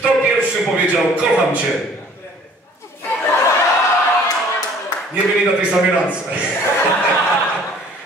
Kto pierwszy powiedział kocham cię? Nie byli na tej samej randce.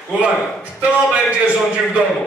Uwaga, kto będzie rządził w domu?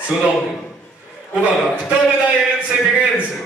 Cudownie. Uwaga, kto wydaje więcej pieniędzy?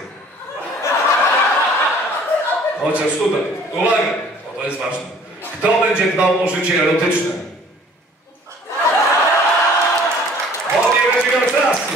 Chociaż tutaj. Uwaga, o to jest ważne. Kto będzie dbał o życie erotyczne? On nie będzie miał czasu.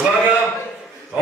Uwaga, to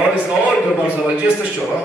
bardzo, gdzie jest teściowa?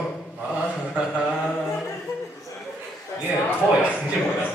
Nie, twoja, nie moja.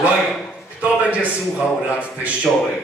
Uwaga, kto będzie słuchał rad teściowej?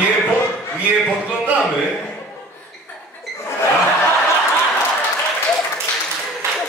Nie, po, nie podglądamy.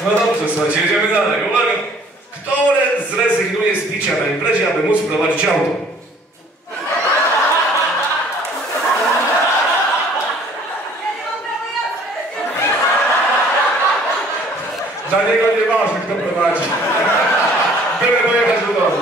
No dobrze, słuchajcie, jedziemy dalej. Uwaga, kto re- zrezygnuje z bicia na imprezie, aby móc prowadzić auto? Dla niego nieważne, kto prowadzi. Byle pojechać do domu.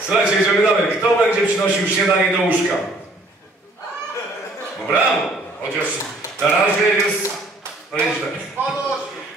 Słuchajcie, jedziemy dalej. Kto będzie przynosił śniadanie do łóżka? No brawo. Chociaż na razie jest... No.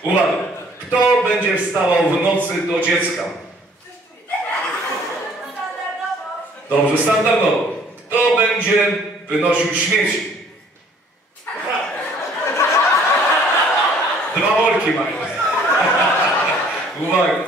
Uwaga. Kto będzie wstawał w nocy do dziecka? Dobrze, standardowo. Kto będzie wynosił śmieci? Mają. Uwaga.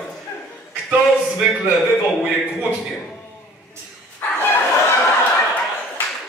Kto zwykle wywołuje kłótnie?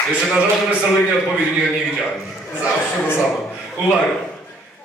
Jeszcze na żadnym weselnej odpowiedzi nie, nie widziałem. Zawsze to samo. Uwaga.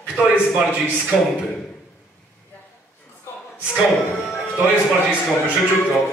Kto jest bardziej skąpy? Skąpy. Kto jest bardziej skąpy? Szybciutko.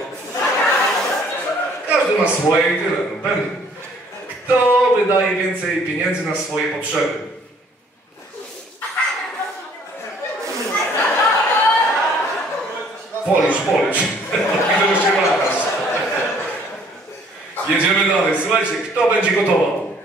Każdy ma swoje i tyle. No, pewnie. Kto wydaje więcej pieniędzy na swoje potrzeby? Policz, policz. Ile już się latasz. Jedziemy dalej. Słuchajcie, kto będzie gotował?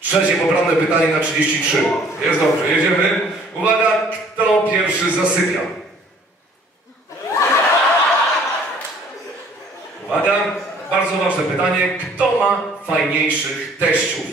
Trzecie poprawne pytanie na 33. Jest dobrze, jedziemy. Uwaga, kto pierwszy zasypia? Uwaga, bardzo ważne pytanie. Kto ma fajniejszych teściów?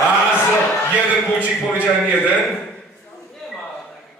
A, jeden bucik powiedziałem jeden.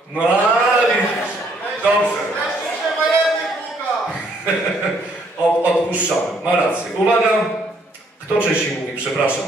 No. Dobrze. O, odpuszczamy. Ma rację. Uwaga. Kto częściej mówi przepraszam?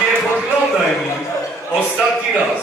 Nie podglądaj mi. Ostatni raz.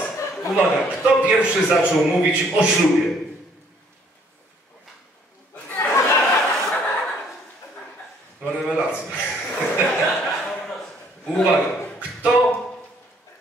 Uwaga. Kto pierwszy zaczął mówić o ślubie? No rewelacja. Uwaga. Kto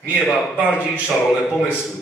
miewa bardziej szalone pomysły?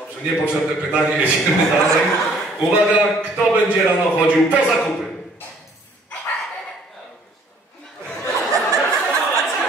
Dobrze, niepotrzebne pytanie, jedziemy dalej. Uwaga, kto będzie rano chodził po zakupy?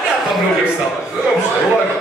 Ja tam lubię wstawać. No Dobrze, uwaga.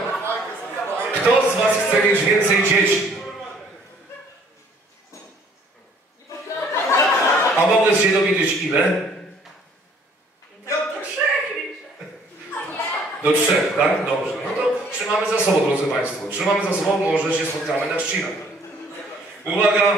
Kto z was chce mieć więcej dzieci? A mogę się dowiedzieć ile? Do trzech, tak? Dobrze. No to trzymamy za sobą, drodzy Państwo. Trzymamy za sobą, może się spotkamy na trzcinach. Uwaga!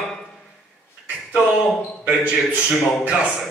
Kto będzie trzymał kasę?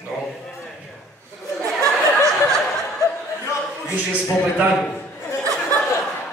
No. Już jest po pytaniu.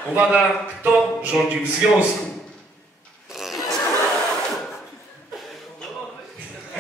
Uwaga, kto rządzi w związku?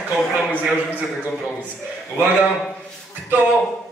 Kompromis, ja już widzę ten kompromis. Uwaga, kto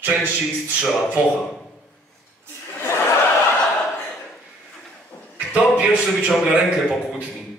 częściej strzela focha? Kto pierwszy wyciąga rękę po kłótni?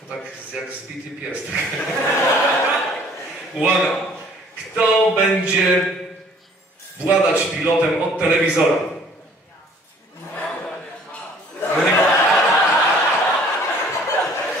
To tak jak zbity pies. Uwaga, kto będzie władać pilotem od telewizora? No nie-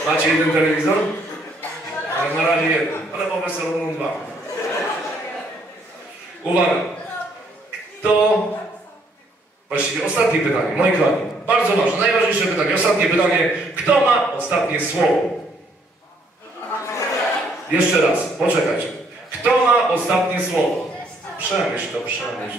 Macie jeden telewizor? Ale na razie jeden, ale weselu będą dwa. Uwaga. Kto... Właściwie ostatnie pytanie, moi kochani. Bardzo ważne, najważniejsze pytanie. Ostatnie pytanie. Kto ma ostatnie słowo? Jeszcze raz, poczekajcie. Kto ma ostatnie słowo? Przemyśl to, przemyśl.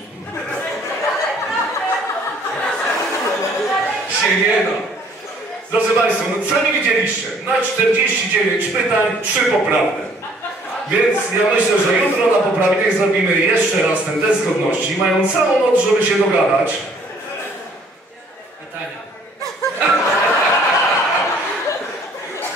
Się nie da. Drodzy Państwo, no sami widzieliście, na 49 pytań, 3 poprawne. Więc ja myślę, że jutro na poprawnych zrobimy jeszcze raz ten test zgodności. Mają całą noc, żeby się dogadać. Pytania.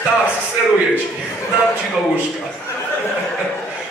Tak, steruję ci. Dam ci do łóżka.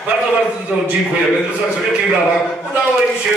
Bardzo, bardzo dziękujemy. Drodzy Państwo, wielkie brawa. Udało im się.